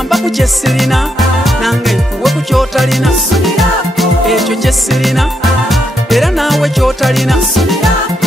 yamba ku kyesirina nange nkuwe ku kyotalina. Ekyo kyesirina era naawe kyotalina.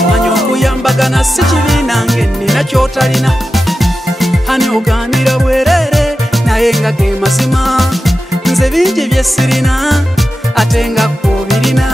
Manya okuyambagana si kibi nange nina kyotalina. Hani oganira bwerere naye nga ge mazima. Nze bingi byesirina ate nga kwobirina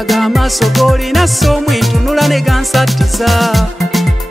ag'amaaso golina so omwintunula ne gansattiza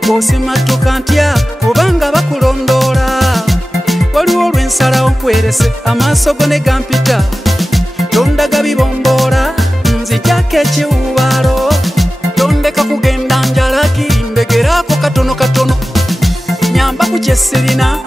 bw'osimattuka ntya? Nkwerese amaaso go ne gampita tondaga bibomboola nzijako ekiwubaalo tondeka kugenda njala kirimbegeraako katono katono nyamba ku kyesirina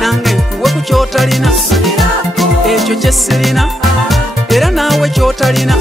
nange nkuwe ku kyotalina ekyo kyesirina era naawe kyotalina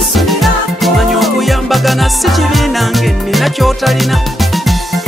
manya okuyambagana si kibi nange nina kyotalina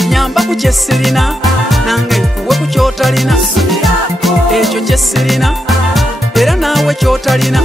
nyamba ku kyesirina nange nkuwe ku kyotalina ekyo kyesirina naawe kyotalina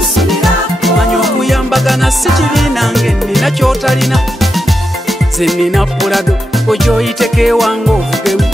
manya okuyambagana si kibi nange nina kyotalina. Ze nina pulado ojoyiteko ewange ovugemu.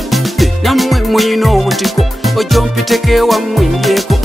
Nammwe muyina obutiko ojompiteko ewammwe ndyeko.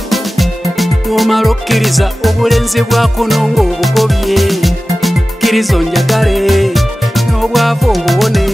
Nomala okkiriza obulenzi bwakono ngaobugobye kkiriza onjagale n'obwavu obuwone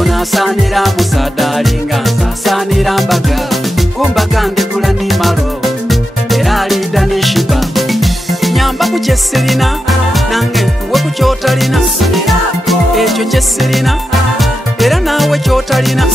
onaasaanira musadaali nga nzaasaanira mbaga kyotalina. Ekyo kyesirina era naawe kyotalina.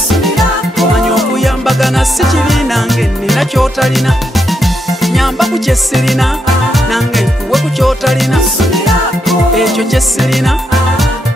Manya okuyambagana si kibi nange nina kyotalina. Nyamba ku kyesirina nange nkuwe ku kyotalina. Ekyo kyesirina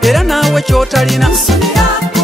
era naawe kyotalina.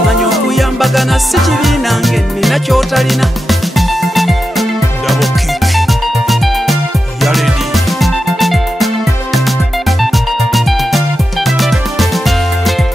Manya okuyambagana si kibi nange nina kyotalina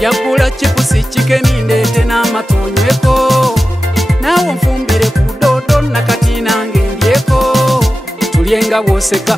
yagula chipusi chikeni ndete n'amatonyweko naawe nfumbire ku dodo nakati nange ndyeko tulye nga bwoseka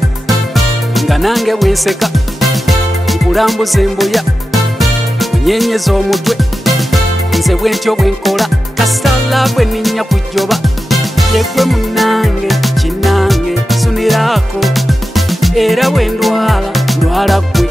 nga nange bwenseka nkulambuza embuya onyenyeza omutwe. Nze bwentyo bwenkola kasitala bwe ninnya kujjoba. Yegwe munange kinange sunirako. Era bwe ndwala ndwala gwe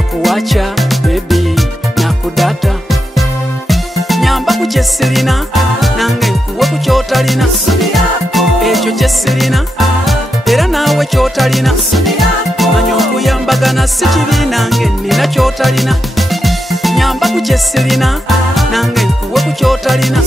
sitakuwacha bebi nakudata nyamba ku kyesirina nange nkuwe ku kyotalina ekyo kyesirina era naawe kyotalina. Manya okuyambagana si kibi nange nina kyotalina. Nyamba ku kyesirina nange nkuwe ku kyotalina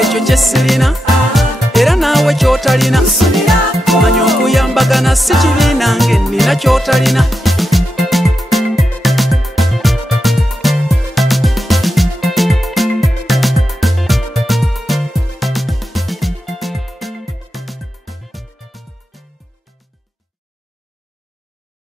ekyo kyesirina era naawe kyotalina. Manya okuyambagana si kibi nange nina kyotalina